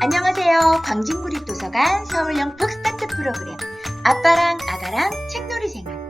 안녕하세요. 광진구립 도서관 서울형 북스타트 프로그램 아빠랑 아가랑 책놀이 생활.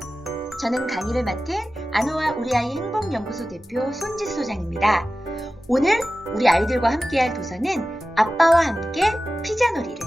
저는 강의를 맡은 안호와 우리 아이 행복연구소 대표 손지수 소장입니다. 오늘 우리 아이들과 함께할 도서는 아빠와 함께 피자놀이를.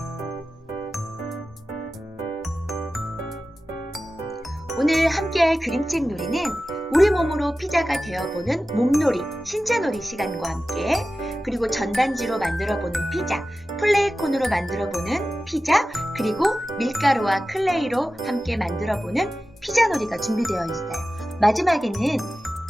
오늘 함께할 그림책 놀이는 우리 몸으로 피자가 되어보는 몸놀이, 신체놀이 시간과 함께 그리고 전단지로 만들어보는 피자, 플레이콘으로 만들어보는 피자, 그리고 밀가루와 클레이로 함께 만들어보는 피자놀이가 준비되어 있어요. 마지막에는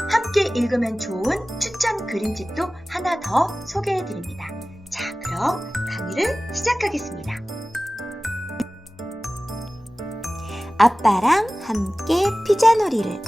함께 읽으면 좋은 추천 그림책도 하나 더 소개해드립니다. 자, 그럼 강의를 시작하겠습니다. 아빠랑 함께 피자놀이를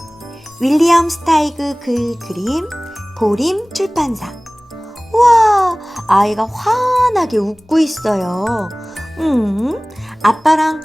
윌리엄 스타이그 글 그림 보림 출판사 우와 아이가 환하게 웃고 있어요 음 아빠랑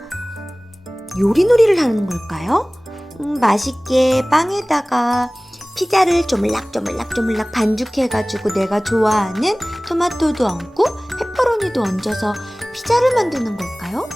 요리놀이를 하는 걸까요? 음, 맛있게 빵에다가 피자를 쪼물락쪼물락쪼물락 반죽해가지고 내가 좋아하는 토마토도 얹고 페퍼로니도 얹어서 피자를 만드는 걸까요?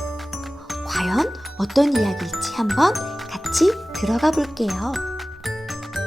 과연 어떤 이야기일지 한번 같이 들어가 볼게요.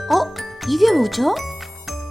어? 이게 뭐죠?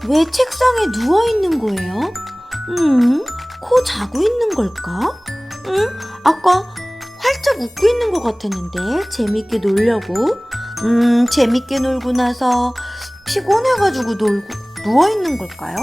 왜 책상에 누워 있는 거예요? 음, 코 자고 있는 걸까? 음, 아까 활짝 웃고 있는 것 같았는데 재밌게 놀려고. 음, 재밌게 놀고 나서 피곤해가지고 놀고 누워 있는 걸까요?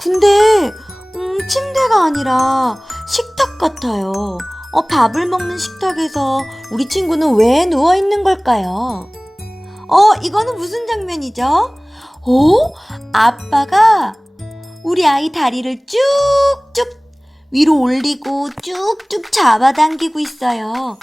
근데 음, 침대가 아니라 식탁 같아요. 어, 밥을 먹는 식탁에서 우리 친구는 왜 누워 있는 걸까요? 어, 이거는 무슨 장면이죠? 어? 아빠가 우리 아이 다리를 쭉쭉 위로 올리고 쭉쭉 잡아당기고 있어요.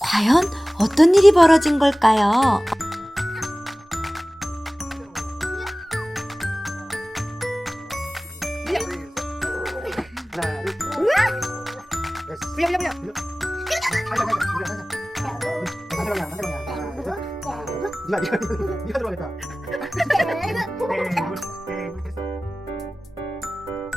과연 어떤 일이 벌어진 걸까요?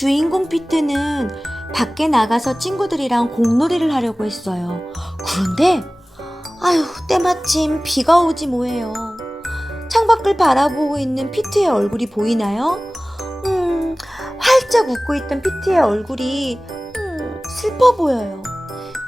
주인공 피트는 밖에 나가서 친구들이랑 공놀이를 하려고 했어요. 그런데 아휴 때마침 비가 오지 뭐예요. 창밖을 바라보고 있는 피트의 얼굴이 보이나요? 음, 활짝 웃고 있던 피트의 얼굴이 음, 슬퍼 보여요.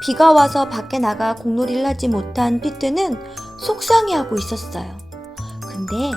비가 와서 밖에 나가 공놀이를 하지 못한 피트는 속상해하고 있었어요. 근데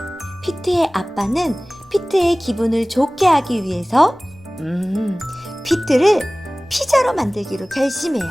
피트의 아빠는 피트의 기분을 좋게 하기 위해서 음, 피트를 피자로 만들기로 결심해요.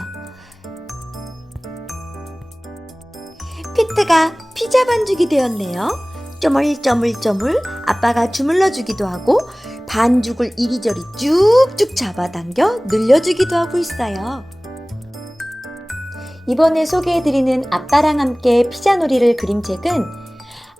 피트가 피자 반죽이 되었네요. 쪼물쪼물쪼물 아빠가 주물러 주기도 하고 반죽을 이리저리 쭉쭉 잡아당겨 늘려주기도 하고 있어요. 이번에 소개해드리는 아빠랑 함께 피자놀이를 그림책은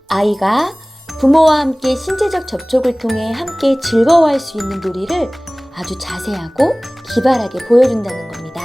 아이가 부모와 함께 신체적 접촉을 통해 함께 즐거워할 수 있는 놀이를 아주 자세하고 기발하게 보여준다는 겁니다.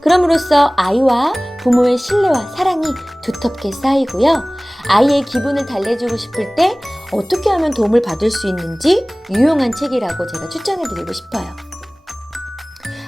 그럼으로써 아이와 부모의 신뢰와 사랑이 두텁게 쌓이고요. 아이의 기분을 달래주고 싶을 때 어떻게 하면 도움을 받을 수 있는지 유용한 책이라고 제가 추천해드리고 싶어요.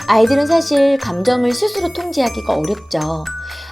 아이들은 사실 감정을 스스로 통제하기가 어렵죠.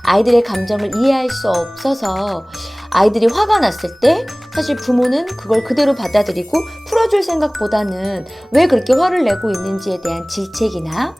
아이들의 감정을 이해할 수 없어서 아이들이 화가 났을 때 사실 부모는 그걸 그대로 받아들이고 풀어줄 생각보다는 왜 그렇게 화를 내고 있는지에 대한 질책이나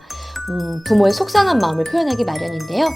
음, 부모의 속상한 마음을 표현하기 마련인데요.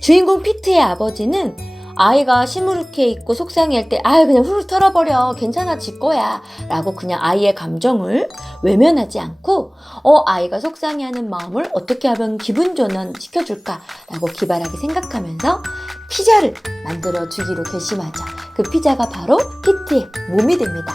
주인공 피트의 아버지는 아이가 시무룩해 있고 속상해할 때, 아 그냥 후루 털어버려. 괜찮아 질 거야. 라고 그냥 아이의 감정을 외면하지 않고, 어, 아이가 속상해하는 마음을 어떻게 하면 기분 전환 시켜줄까? 라고 기발하게 생각하면서 피자를 만들어 주기로 결심하죠. 그 피자가 바로 피트의 몸이 됩니다.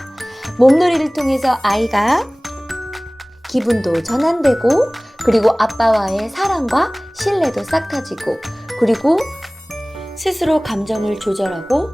몸놀이를 통해서 아이가 기분도 전환되고, 그리고 아빠와의 사랑과 신뢰도 싹트지고 그리고 스스로 감정을 조절하고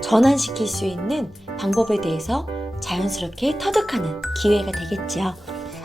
전환시킬 수 있는 방법에 대해서 자연스럽게 터득하는 기회가 되겠죠.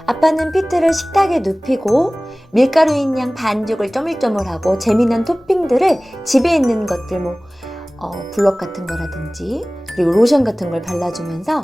아빠는 피트를 식탁에 눕히고 밀가루인 양 반죽을 쪼물쪼물하고 재미난 토핑들을 집에 있는 것들 뭐 어, 블럭 같은 거라든지 그리고 로션 같은 걸 발라주면서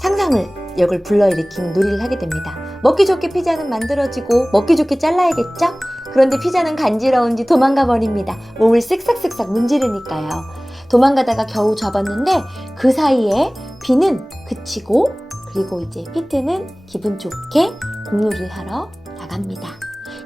상상을 역을 불러일으키는 놀이를 하게 됩니다. 먹기 좋게 피자는 만들어지고 먹기 좋게 잘라야겠죠? 그런데 피자는 간지러운지 도망가 버립니다. 몸을 쓱싹쓱싹 문지르니까요. 도망가다가 겨우 잡았는데 그 사이에 비는 그치고 그리고 이제 피트는 기분 좋게 공놀이를 하러 나갑니다.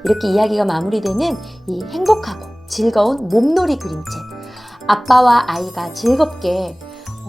이렇게 이야기가 마무리되는 이 행복하고 즐거운 몸놀이 그림책. 아빠와 아이가 즐겁게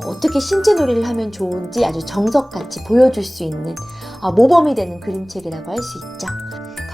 어떻게 신체 놀이를 하면 좋은지 아주 정석같이 보여줄 수 있는 아, 모범이 되는 그림책이라고 할 수 있죠.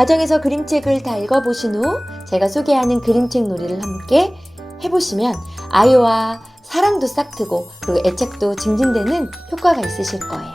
가정에서 그림책을 다 읽어보신 후 제가 소개하는 그림책 놀이를 함께 해보시면 아이와 사랑도 싹트고 그리고 애착도 증진되는 효과가 있으실 거예요.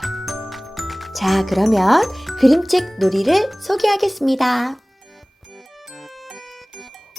자, 그러면 그림책 놀이를 소개하겠습니다.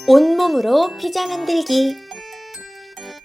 온몸으로 피자 만들기.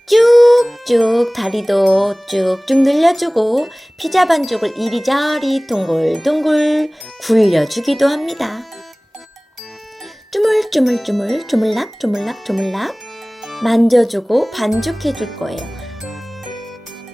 쭉쭉 다리도 쭉쭉 늘려주고 피자 반죽을 이리저리 동글동글 굴려주기도 합니다. 주물주물주물 조물락 조물락 조물락 만져주고 반죽해줄 거예요.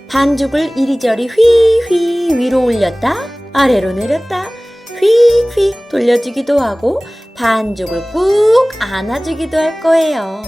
반죽을 이리저리 휘휘 위로 올렸다 아래로 내렸다 휘휘 돌려주기도 하고 반죽을 꾹 안아주기도 할 거예요.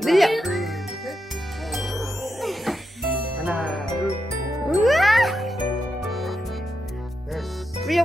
늘려.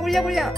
굴려, 굴려, 굴려.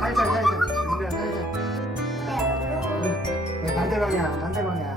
살살, 살살. 굴려, 살살. 네, 반대 방향, 반대 방향.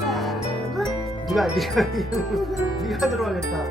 하나, 둘. 네가, 네가, 네가, 들어가겠다.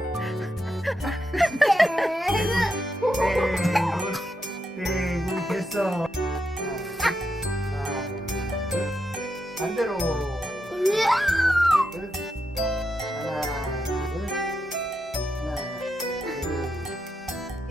네, 네, 됐어.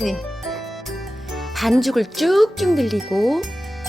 둘. 반죽을 쭉쭉 늘리고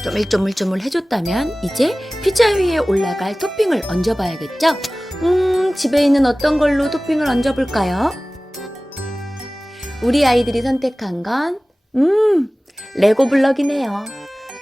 쪼물쪼물쪼물 해줬다면 이제 피자 위에 올라갈 토핑을 얹어봐야겠죠? 음, 집에 있는 어떤 걸로 토핑을 얹어볼까요? 우리 아이들이 선택한 건, 음, 레고 블럭이네요.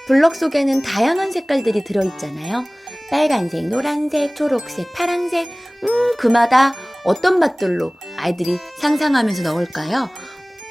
블럭 속에는 다양한 색깔들이 들어있잖아요. 빨간색, 노란색, 초록색, 파란색, 음, 그마다 어떤 맛들로 아이들이 상상하면서 넣을까요?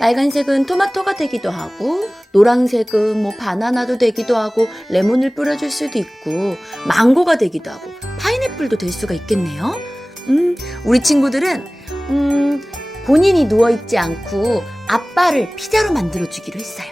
빨간색은 토마토가 되기도 하고, 노란색은 뭐 바나나도 되기도 하고, 레몬을 뿌려줄 수도 있고, 망고가 되기도 하고, 파인애플도 될 수가 있겠네요. 음, 우리 친구들은, 음, 본인이 누워 있지 않고 아빠를 피자로 만들어 주기로 했어요.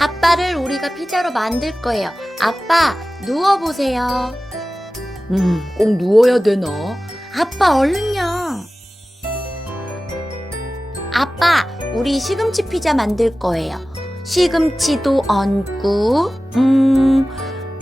아빠를 우리가 피자로 만들 거예요. 아빠, 누워 보세요. 음, 꼭 누워야 되나? 아빠, 얼른요. 아빠, 우리 시금치 피자 만들 거예요. 시금치도 얹고, 음,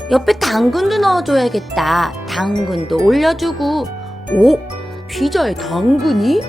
옆에 당근도 넣어줘야겠다. 당근도 올려주고, 오, 피자에 당근이?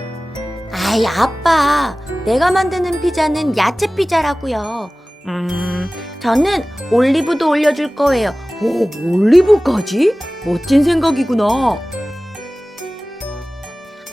아이, 아빠, 내가 만드는 피자는 야채 피자라고요. 음, 저는 올리브도 올려줄 거예요. 오, 올리브까지? 멋진 생각이구나.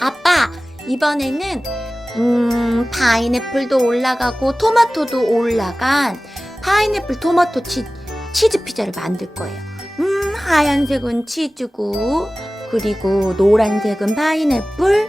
아빠, 이번에는 음, 파인애플도 올라가고 토마토도 올라간 파인애플 토마토 치, 치즈 피자를 만들 거예요. 음, 하얀색은 치즈고 그리고 노란색은 파인애플,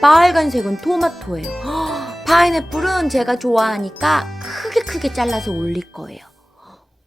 빨간색은 토마토예요. 헉, 파인애플은 제가 좋아하니까 크게 크게 잘라서 올릴 거예요.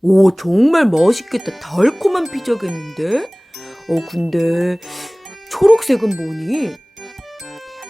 오, 정말 맛있겠다. 달콤한 피자겠는데? 어, 근데 초록색은 뭐니?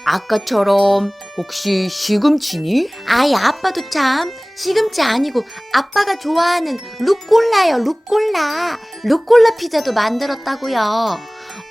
아까처럼 혹시 시금치니? 아이 아빠도 참 시금치 아니고 아빠가 좋아하는 루꼴라요 루꼴라. 루꼴라 피자도 만들었다고요.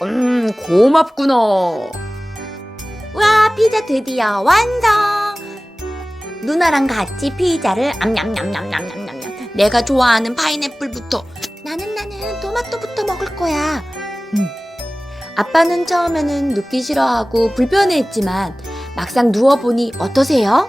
음 고맙구나. 와 피자 드디어 완성. 누나랑 같이 피자를 암냠냠냠냠냠냠. 내가 좋아하는 파인애플부터 나는 나는 토마토부터 먹을 거야. 음. 아빠는 처음에는 눕기 싫어하고 불편해했지만 막상 누워보니 어떠세요?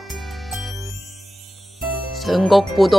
생각보다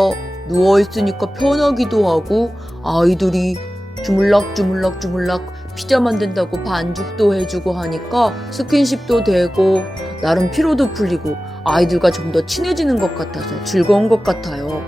누워있으니까 편하기도 하고 아이들이 주물럭 주물럭 주물럭 피자 만든다고 반죽도 해주고 하니까 스킨십도 되고 나름 피로도 풀리고 아이들과 좀 더 친해지는 것 같아서 즐거운 것 같아요.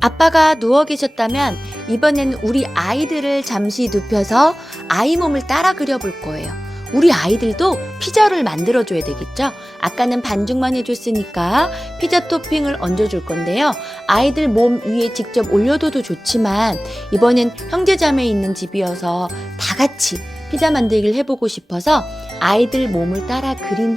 아빠가 누워 계셨다면 이번엔 우리 아이들을 잠시 눕혀서 아이 몸을 따라 그려볼 거예요. 우리 아이들도 피자를 만들어줘야 되겠죠? 아까는 반죽만 해줬으니까 피자 토핑을 얹어줄 건데요. 아이들 몸 위에 직접 올려둬도 좋지만 이번엔 형제자매 있는 집이어서 다 같이 피자 만들기를 해보고 싶어서 아이들 몸을 따라 그린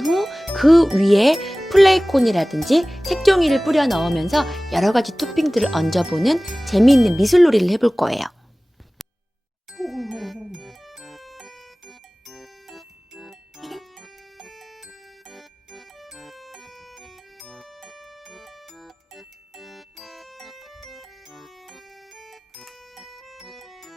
후 그 위에 플레이콘이라든지 색종이를 뿌려 넣으면서 여러 가지 토핑들을 얹어보는 재미있는 미술놀이를 해볼 거예요.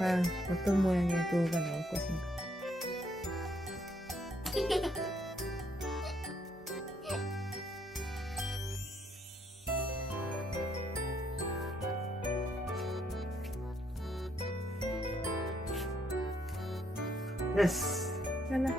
과연 어떤 모양의 노후가 나올 것인가? 예스. 하나.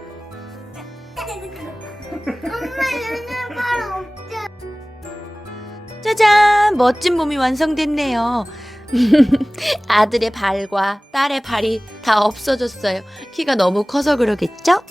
짜잔! 멋진 몸이 완성됐네요. 아들의 발과 딸의 발이 다 없어졌어요. 키가 너무 커서 그러겠죠?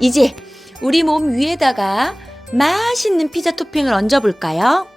이제 우리 몸 위에다가 맛있는 피자 토핑을 얹어볼까요?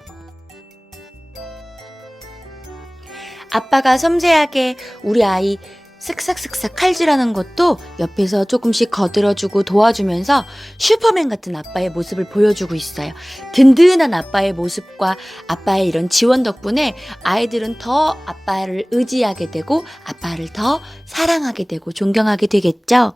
아빠가 섬세하게 우리 아이 쓱싹쓱싹 칼질하는 것도 옆에서 조금씩 거들어주고 도와주면서 슈퍼맨 같은 아빠의 모습을 보여주고 있어요. 든든한 아빠의 모습과 아빠의 이런 지원 덕분에 아이들은 더 아빠를 의지하게 되고 아빠를 더 사랑하게 되고 존경하게 되겠죠?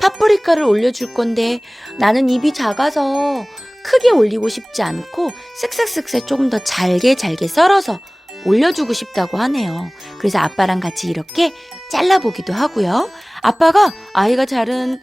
파프리카를 올려줄 건데 나는 입이 작아서 크게 올리고 싶지 않고 쓱싹쓱싹 조금 더 잘게 잘게 썰어서 올려주고 싶다고 하네요. 그래서 아빠랑 같이 이렇게 잘라보기도 하고요. 아빠가 아이가 자른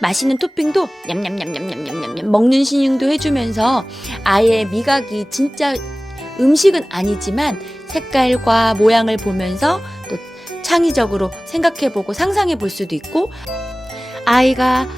맛있는 토핑도 냠냠냠냠냠냠냠 먹는 신용도 해주면서 아이의 미각이 진짜 음식은 아니지만 색깔과 모양을 보면서 또 창의적으로 생각해보고 상상해볼 수도 있고 아이가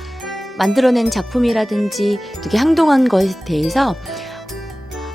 만들어낸 작품이라든지 되게 행동한 것에 대해서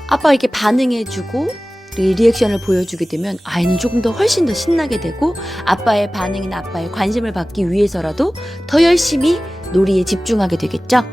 아빠 이렇게 반응해주고 이 리액션을 보여주게 되면 아이는 조금 더 훨씬 더 신나게 되고 아빠의 반응이나 아빠의 관심을 받기 위해서라도 더 열심히 놀이에 집중하게 되겠죠?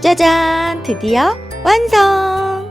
짜잔! 드디어 완성!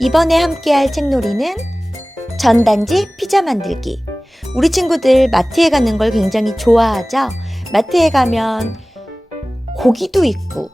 이번에 함께할 책놀이는 전단지 피자 만들기. 우리 친구들 마트에 가는 걸 굉장히 좋아하죠? 마트에 가면 고기도 있고,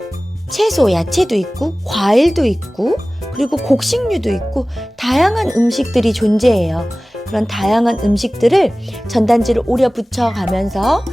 채소, 야채도 있고, 과일도 있고, 그리고 곡식류도 있고, 다양한 음식들이 존재해요. 그런 다양한 음식들을 전단지를 오려 붙여 가면서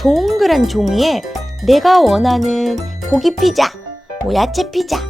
동그란 종이에 내가 원하는 고기 피자, 뭐 야채 피자,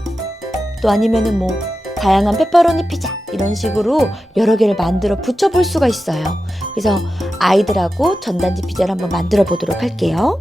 또 아니면은 뭐 다양한 페퍼로니 피자 이런 식으로 여러 개를 만들어 붙여볼 수가 있어요. 그래서 아이들하고 전단지 피자를 한번 만들어 보도록 할게요.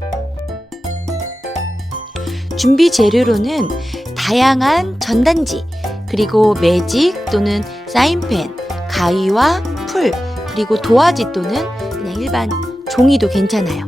준비 재료로는 다양한 전단지, 그리고 매직 또는 사인펜, 가위와 풀, 그리고 도화지 또는 그냥 일반 종이도 괜찮아요.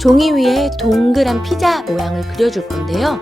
종이 위에 동그란 피자 모양을 그려줄 건데요.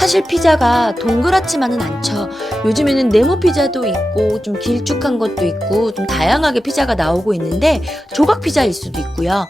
사실 피자가 동그랗지만은 않죠. 요즘에는 네모 피자도 있고 좀 길쭉한 것도 있고 좀 다양하게 피자가 나오고 있는데 조각 피자일 수도 있고요.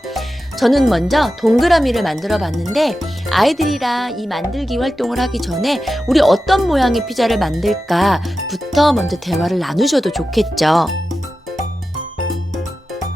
저는 먼저 동그라미를 만들어 봤는데 아이들이랑 이 만들기 활동을 하기 전에 우리 어떤 모양의 피자를 만들까부터 먼저 대화를 나누셔도 좋겠죠.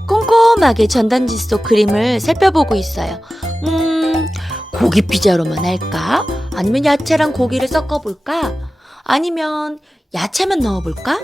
꼼꼼하게 전단지 속 그림을 살펴보고 있어요. 음, 고기 피자로만 할까? 아니면 야채랑 고기를 섞어볼까? 아니면 야채만 넣어볼까?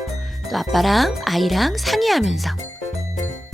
또 아빠랑 아이랑 상의하면서.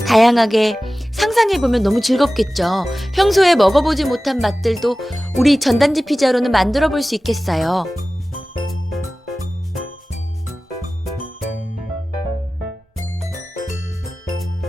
다양하게 상상해보면 너무 즐겁겠죠. 평소에 먹어보지 못한 맛들도 우리 전단지 피자로는 만들어 볼 수 있겠어요.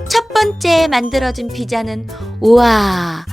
첫 번째 만들어진 피자는 우와!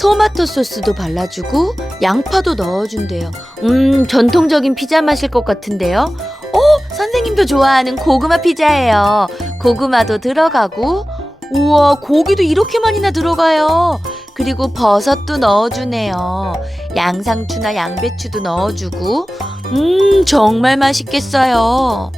토마토 소스도 발라주고 양파도 넣어준대요. 음 전통적인 피자 맛일 것 같은데요. 오 선생님도 좋아하는 고구마 피자예요. 고구마도 들어가고 우와 고기도 이렇게 많이나 들어가요. 그리고 버섯도 넣어주네요. 양상추나 양배추도 넣어주고 음 정말 맛있겠어요.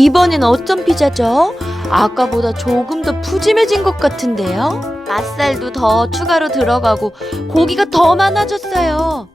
이번엔 어떤 피자죠? 아까보다 조금 더 푸짐해진 것 같은데요? 맛살도 더 추가로 들어가고 고기가 더 많아졌어요.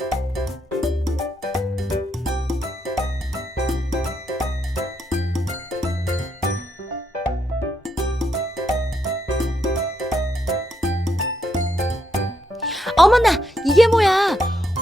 어머나, 이게 뭐야?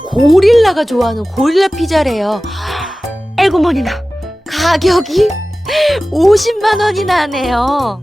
고릴라가 좋아하는 고릴라 피자래요. 아이고 머니나. 가격이 50만 원이나 하네요.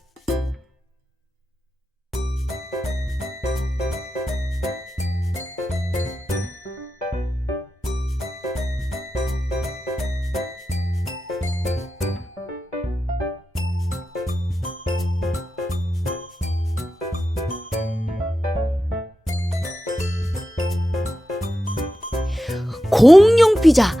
공룡 피자.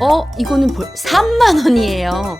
어, 이거는 벌 3만 원이에요.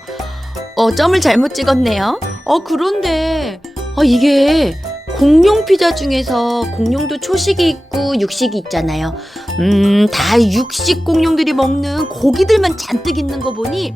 어, 점을 잘못 찍었네요. 어, 그런데 어, 이게 공룡 피자 중에서 공룡도 초식이 있고 육식이 있잖아요. 음, 다 육식 공룡들이 먹는 고기들만 잔뜩 있는 거 보니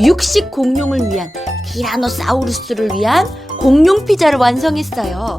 육식 공룡을 위한 티라노사우루스를 위한 공룡 피자를 완성했어요.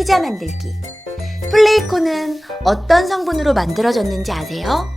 피자 만들기. 플레이콘은 어떤 성분으로 만들어졌는지 아세요?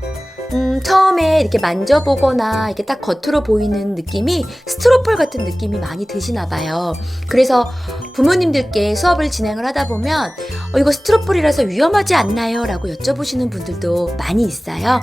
음, 처음에 이렇게 만져보거나 이렇게 딱 겉으로 보이는 느낌이 스트로폴 같은 느낌이 많이 드시나 봐요. 그래서 부모님들께 수업을 진행을 하다 보면 어, 이거 스트로폴이라서 위험하지 않나요? 라고 여쭤보시는 분들도 많이 있어요.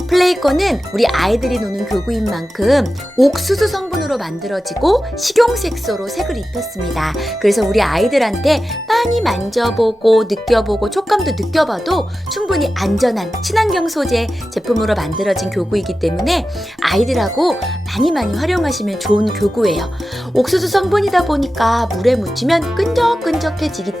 플레이콘은 우리 아이들이 노는 교구인 만큼 옥수수 성분으로 만들어지고 식용색소로 색을 입혔습니다. 그래서 우리 아이들한테 많이 만져보고 느껴보고 촉감도 느껴봐도 충분히 안전한 친환경 소재 제품으로 만들어진 교구이기 때문에 아이들하고 많이 많이 활용하시면 좋은 교구예요. 옥수수 성분이다 보니까 물에 묻히면 끈적끈적해지기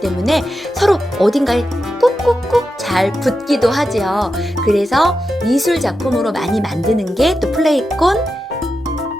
때문에 서로 어딘가에 꾹꾹꾹 잘 붙기도 하죠. 그래서 미술 작품 으로 많이 만드는 게 또 플레이콘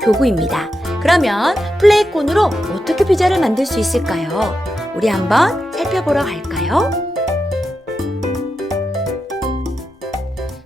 교구입니다. 그러면 플레이콘으로 어떻게 피자를 만들 수 있을까요? 우리 한번 살펴보러 갈까요?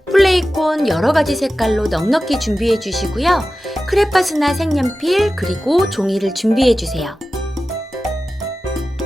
플레이콘 여러 가지 색깔로 넉넉히 준비해 주시고요. 크레파스나 색연필 그리고 종이를 준비해 주세요.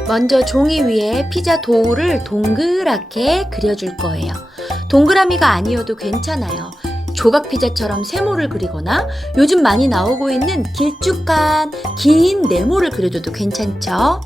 먼저 종이 위에 피자 도우를 동그랗게 그려줄 거예요. 동그라미가 아니어도 괜찮아요. 조각 피자처럼 세모를 그리거나 요즘 많이 나오고 있는 길쭉한 긴 네모를 그려줘도 괜찮죠?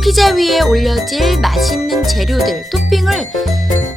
피자 위에 올려질 맛있는 재료들, 토핑을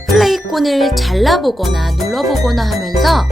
플레이콘을 잘라보거나 눌러보거나 하면서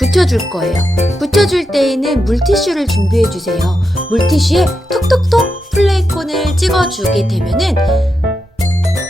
붙여줄 거예요. 붙여줄 때에는 물티슈를 준비해 주세요. 물티슈에 톡톡톡 플레이콘을 찍어주게 되면은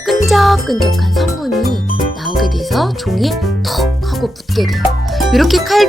끈적끈적한 성분이 나오게 돼서 종이에 톡 하고 붙게 돼요. 이렇게 칼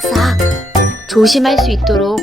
싹 조심할 수 있도록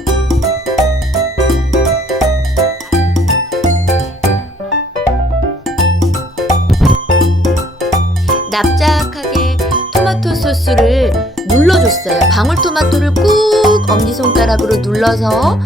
납작하게 토마토 소스를 눌러줬어요. 방울토마토를 꾹 엄지손가락으로 눌러서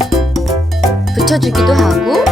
붙여주기도 하고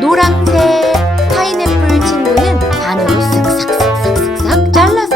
노란색 파인애플 친구는 반으로 쓱싹싹싹싹 잘라서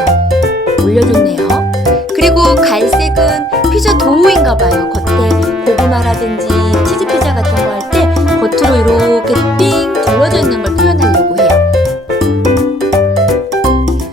올려줬네요. 그리고 갈색은 피자 도우인가 봐요. 겉에 고구마라든지 치즈 피자 같은 거 할 때 겉으로 이렇게 삥 둘러져 있는 걸 표현하려고 해요.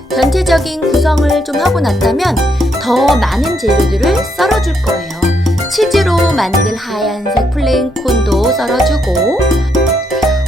전체적인 구성을 좀 하고 났다면 더 많은 재료들을 썰어줄 거예요. 치즈로 만들 하얀색 플레인 콘도 썰어주고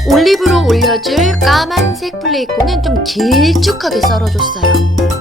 올리브로 올려줄 까만색 플레이콘은 좀 길쭉하게 썰어줬어요.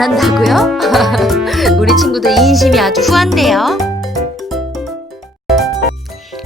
안 한다고요? 우리 친구들 인심이 아주 후한데요.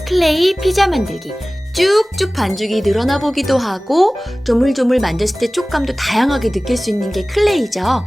클레이 피자 만들기. 쭉쭉 반죽이 늘어나 보기도 하고 조물조물 만졌을 때 촉감도 다양하게 느낄 수 있는 게 클레이죠.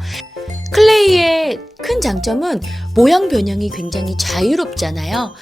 클레이의 큰 장점은 모양 변형이 굉장히 자유롭잖아요.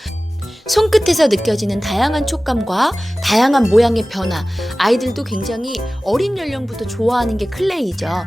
손끝에서 느껴지는 다양한 촉감과 다양한 모양의 변화, 아이들도 굉장히 어린 연령부터 좋아하는 게 클레이죠.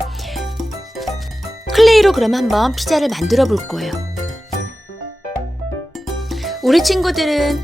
클레이로 그럼 한번 피자를 만들어 볼 거예요. 우리 친구들은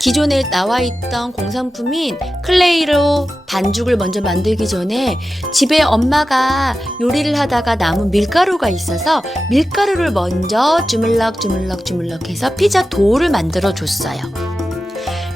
기존에 나와 있던 공산품인 클레이로 반죽을 먼저 만들기 전에 집에 엄마가 요리를 하다가 남은 밀가루가 있어서 밀가루를 먼저 주물럭 주물럭 주물럭 해서 피자 도우를 만들어 줬어요.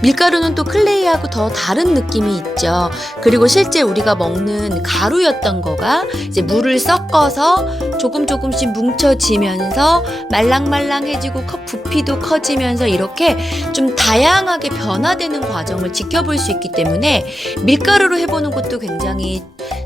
밀가루는 또 클레이하고 더 다른 느낌이 있죠. 그리고 실제 우리가 먹는 가루였던 거가 이제 물을 섞어서 조금 조금씩 뭉쳐지면서 말랑말랑해지고 컵 부피도 커지면서 이렇게 좀 다양하게 변화되는 과정을 지켜볼 수 있기 때문에 밀가루로 해보는 것도 굉장히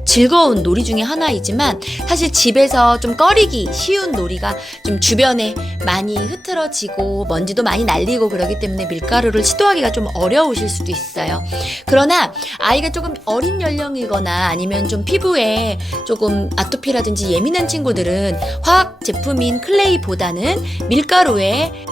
즐거운 놀이 중에 하나이지만 사실 집에서 좀 꺼리기 쉬운 놀이가 좀 주변에 많이 흐트러지고 먼지도 많이 날리고 그러기 때문에 밀가루를 시도하기가 좀 어려우실 수도 있어요. 그러나 아이가 조금 어린 연령이거나 아니면 좀 피부에 조금 아토피라든지 예민한 친구들은 화학 제품인 클레이보다는 밀가루에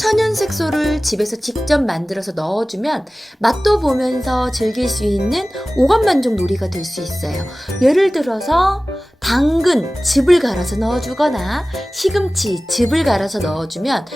천연 색소를 집에서 직접 만들어서 넣어주면 맛도 보면서 즐길 수 있는 오감 만족 놀이가 될 수 있어요. 예를 들어서 당근 즙을 갈아서 넣어주거나 시금치 즙을 갈아서 넣어주면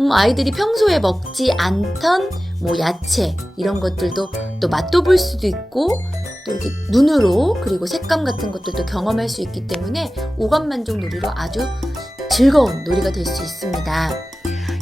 음, 아이들이 평소에 먹지 않던 뭐 야채 이런 것들도 또 맛도 볼 수도 있고 또 이렇게 눈으로 그리고 색감 같은 것들도 경험할 수 있기 때문에 오감 만족 놀이로 아주 즐거운 놀이가 될 수 있습니다.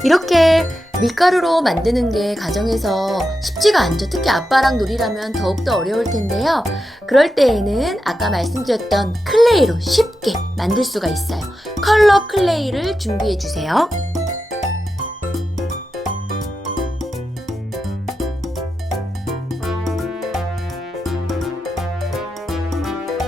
이렇게 밀가루로 만드는 게 가정에서 쉽지가 않죠. 특히 아빠랑 놀이라면 더욱더 어려울 텐데요. 그럴 때에는 아까 말씀드렸던 클레이로 쉽게 만들 수가 있어요. 컬러 클레이를 준비해 주세요.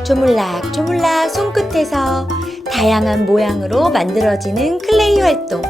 조물락 조물락 손끝에서 다양한 모양으로 만들어지는 클레이 활동.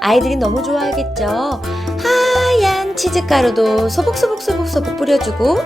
아이들이 너무 좋아하겠죠. 하얀 치즈가루도 소복소복소복소복 뿌려주고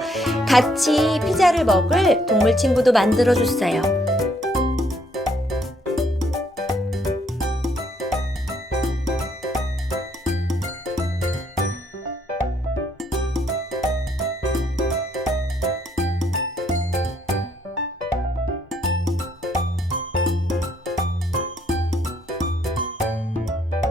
같이 피자를 먹을 동물 친구도 만들어줬어요.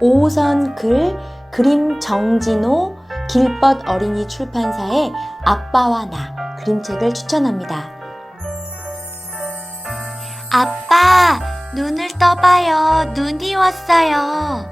오선 글 그림 정진호 길벗 어린이 출판사의 아빠와 나 그림책을 추천합니다. 아빠, 눈을 떠봐요. 눈이 왔어요.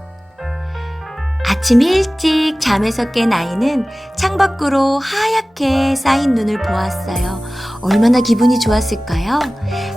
아침 일찍 잠에서 깬 아이는 창밖으로 하얗게 쌓인 눈을 보았어요. 얼마나 기분이 좋았을까요?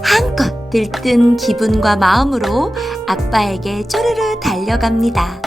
한껏 들뜬 기분과 마음으로 아빠에게 쪼르르 달려갑니다.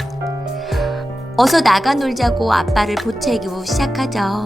어서 나가 놀자고 아빠를 보채기고 시작하죠.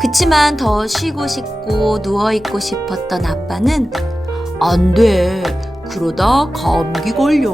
그치만 더 쉬고 싶고 누워있고 싶었던 아빠는 안 돼. 그러다 감기 걸려.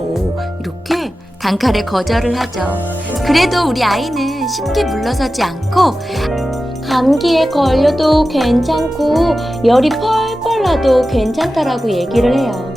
이렇게 단칼에 거절을 하죠. 그래도 우리 아이는 쉽게 물러서지 않고 감기에 걸려도 괜찮고 열이 펄펄 나도 괜찮다라고 얘기를 해요.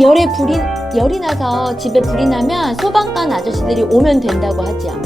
열에 불이 열이 나서 집에 불이 나면 소방관 아저씨들이 오면 된다고 하죠.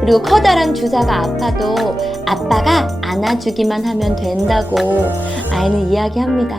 그리고 커다란 주사가 아파도 아빠가 안아주기만 하면 된다고 아이는 이야기합니다.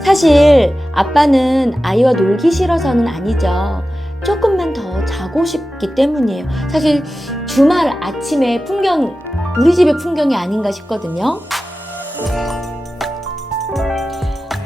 사실 아빠는 아이와 놀기 싫어서는 아니죠. 조금만 더 자고 싶기 때문이에요. 사실 주말 아침에 풍경, 우리 집의 풍경이 아닌가 싶거든요.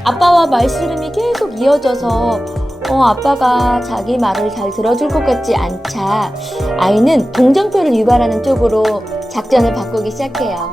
아빠와 말씨름이 계속 이어져서 어, 아빠가 자기 말을 잘 들어줄 것 같지 않자 아이는 동정표를 유발하는 쪽으로 작전을 바꾸기 시작해요.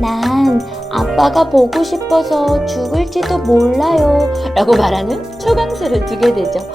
난 아빠가 보고 싶어서 죽을지도 몰라요. 라고 말하는 초강수를 두게 되죠.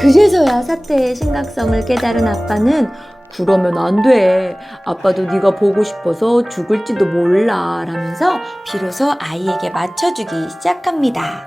그제서야 사태의 심각성을 깨달은 아빠는 그러면 안 돼. 아빠도 네가 보고 싶어서 죽을지도 몰라. 라면서 비로소 아이에게 맞춰주기 시작합니다.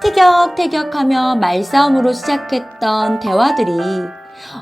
티격태격하며 말싸움으로 시작했던 대화들이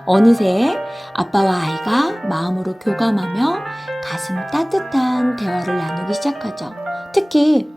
어느새 아빠와 아이가 마음으로 교감하며 가슴 따뜻한 대화를 나누기 시작하죠. 특히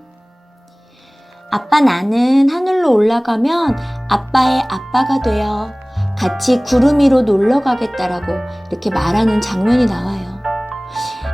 아빠 나는 하늘로 올라가면 아빠의 아빠가 되어 같이 구름 위로 놀러 가겠다라고 이렇게 말하는 장면이 나와요.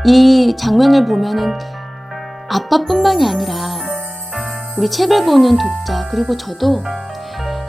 이 장면을 보면은 아빠뿐만이 아니라 우리 책을 보는 독자 그리고 저도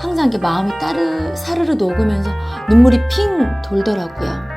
항상 이렇게 마음이 따르 사르르 녹으면서 눈물이 핑 돌더라고요.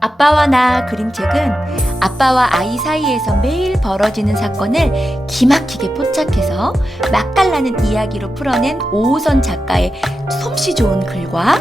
아빠와 나 그림책은 아빠와 아이 사이에서 매일 벌어지는 사건을 기막히게 포착해서 맛깔나는 이야기로 풀어낸 오우선 작가의 솜씨 좋은 글과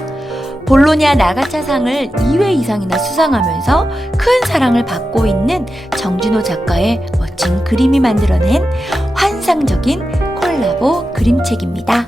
볼로냐 나가차상을 2회 이상이나 수상하면서 큰 사랑을 받고 있는 정진호 작가의 멋진 그림이 만들어낸 환상적인 콜라보 그림책입니다.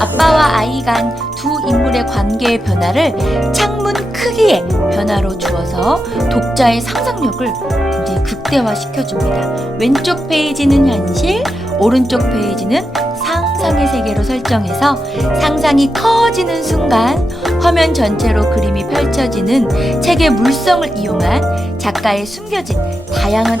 아빠와 아이 간 두 인물의 관계의 변화를 창문 크기의 변화로 주어서 독자의 상상력을 굉장히 극대화시켜줍니다. 왼쪽 페이지는 현실, 오른쪽 페이지는 상상의 세계로 설정해서 상상이 커지는 순간 화면 전체로 그림이 펼쳐지는 책의 물성을 이용한 작가의 숨겨진 다양한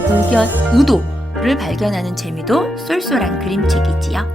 의견, 의도 를 발견하는 재미도 쏠쏠한 그림책이지요.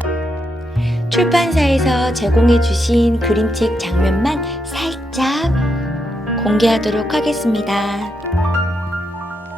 출판사에서 제공해 주신 그림책 장면만 살짝 공개하도록 하겠습니다.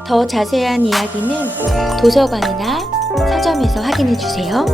더 자세한 이야기는 도서관이나 서점에서 확인해 주세요.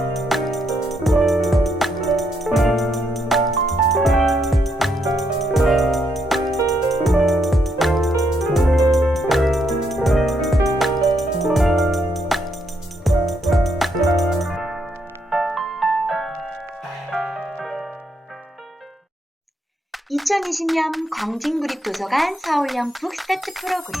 (2020년) 광진구립도서관 서울형 북스타트 프로그램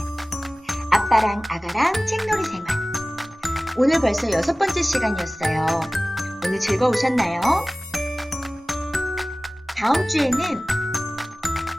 아빠랑 아가랑 책놀이 생활 오늘 벌써 여섯 번째 시간이었어요 오늘 즐거우셨나요? 다음 주에는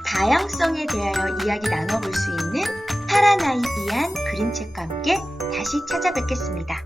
다양성에 대하여 이야기 나눠볼 수 있는 파라나이비안 그림책과 함께 다시 찾아뵙겠습니다.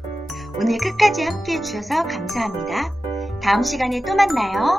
오늘 끝까지 함께 해주셔서 감사합니다. 다음 시간에 또 만나요.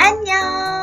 안녕!